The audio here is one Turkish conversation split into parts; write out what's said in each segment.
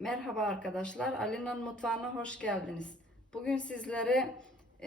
Merhaba arkadaşlar, Alina'nın mutfağına hoş geldiniz. Bugün sizlere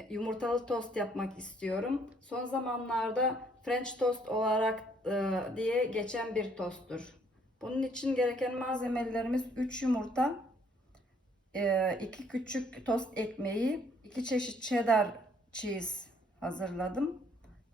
yumurtalı tost yapmak istiyorum. Son zamanlarda French toast olarak e, diye geçen bir tosttur. Bunun için gereken malzemelerimiz 3 yumurta, 2 küçük tost ekmeği, 2 çeşit cheddar cheese hazırladım.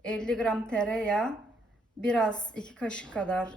50 gram tereyağı, biraz 2 kaşık kadar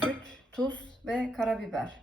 süt, tuz ve karabiber.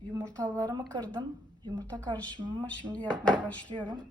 Yumurtalarımı kırdım. Yumurta karışımımı şimdi yapmaya başlıyorum.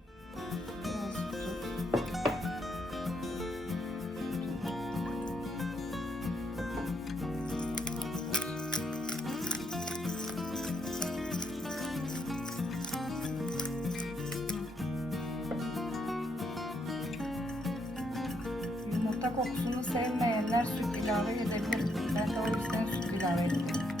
Yumurta kokusunu sevmeyenler süt ilave edebilir. Ben de o yüzden süt ilave ettim.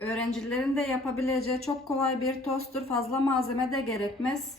Öğrencilerin de yapabileceği çok kolay bir tosttur. Fazla malzeme de gerekmez.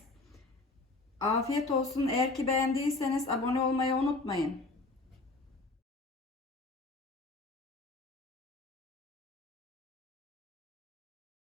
Afiyet olsun. Eğer ki beğendiyseniz abone olmayı unutmayın.